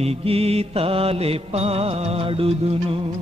కొన్ని గీతాలే పాడుదును.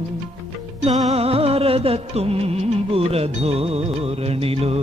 నారద తుంబుర ధోరణిలో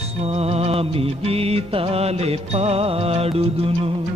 స్వామి గీతాలే పాడుదును.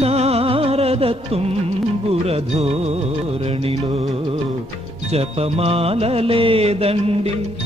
నారద తుంబుర ధోరణిలో జపమాల లేదండి.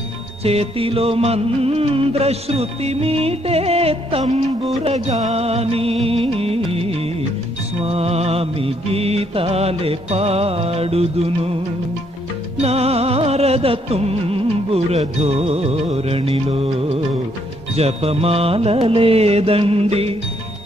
చేతిలో మంద్ర శృతి మీటే తంబురగానీ స్వామి గీతాలే పాడుదును. నారద తుంబుర ధోరణిలో జపమాల లేదండి.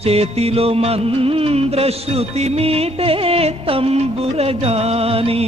చేతిలో మంద్రశ్రుతి మీటే తంబురగాని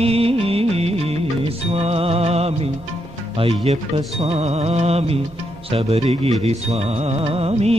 స్వామి అయ్యప్ప స్వామి శబరిగిరి స్వామి.